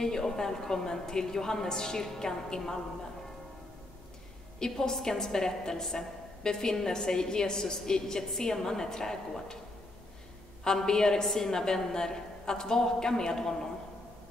Hej och välkommen till Johanneskyrkan i Malmö. I påskens berättelse befinner sig Jesus i Getsemane trädgård. Han ber sina vänner att vaka med honom,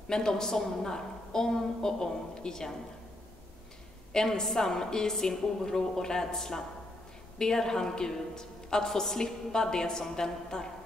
men de somnar om och om igen. Ensam i sin oro och rädsla ber han Gud att få slippa det som väntar.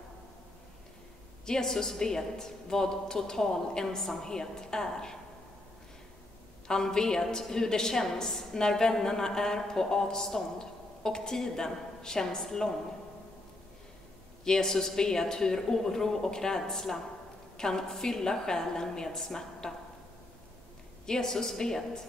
Jesus vet vad total ensamhet är. Han vet hur det känns när vännerna är på avstånd och tiden känns lång. Jesus vet hur oro och rädsla kan fylla själen med smärta. Jesus vet,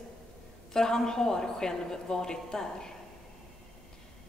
för han har själv varit där.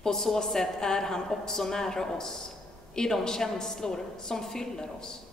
På så sätt är han också nära oss i de känslor som fyller oss,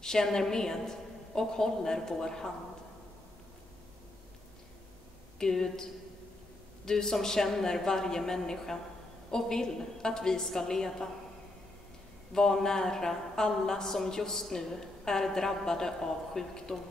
känner med och håller vår hand. Gud, du som känner varje människa och vill att vi ska leva. Var nära alla som just nu är drabbade av sjukdom,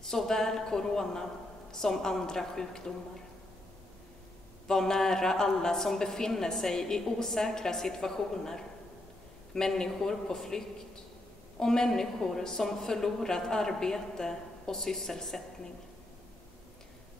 såväl corona som andra sjukdomar. Var nära alla som befinner sig i osäkra situationer, människor på flykt och människor som förlorat arbete och sysselsättning.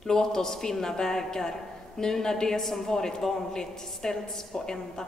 Låt oss finna vägar nu när det som varit vanligt ställts på ända.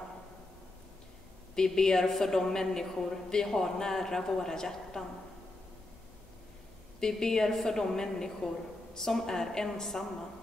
Vi ber för de människor vi har nära våra hjärtan. Vi ber för de människor som är ensamma.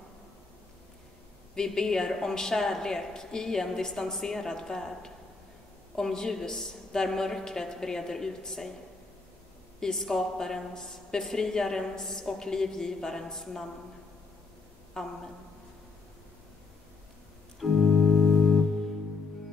Vi ber om kärlek i en distanserad värld, om ljus där mörkret breder ut sig. I skaparens, befriarens och livgivarens namn. Amen.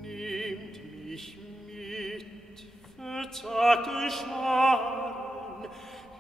Nehmt mich mit, verzagte Scharen,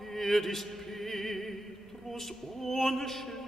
hier ist Petrus ohne Schild.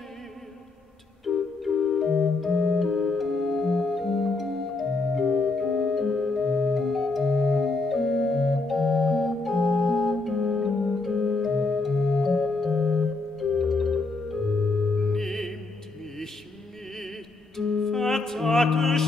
Verzagte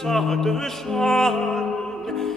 zarte Scharen,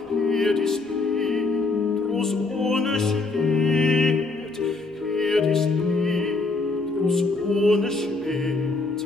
hier ist Petrus ohne Schwert, hier ist Petrus ohne Schwert.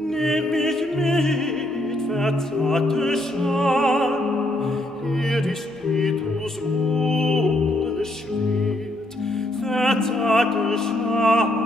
Nimm mich mit, verzarte Scharen, hier ist Petrus ohne Schwert, verzarte Scharen.